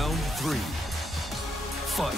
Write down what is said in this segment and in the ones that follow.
Round three. Fight.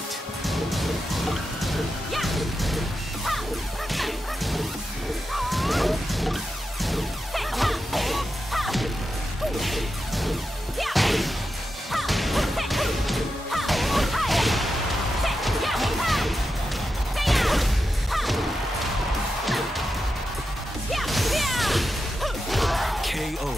KO.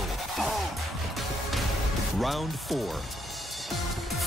Round four.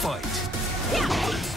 Fight. KO.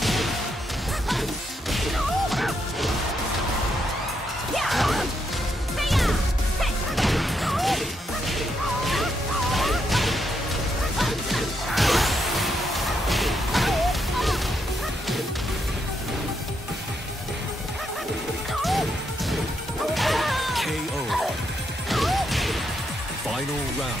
Final round.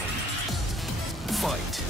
Fight.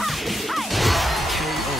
KO.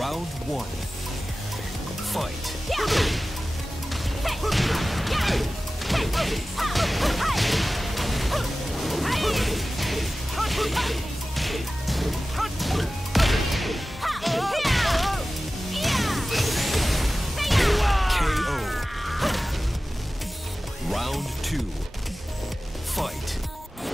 Round one. Fight. KO.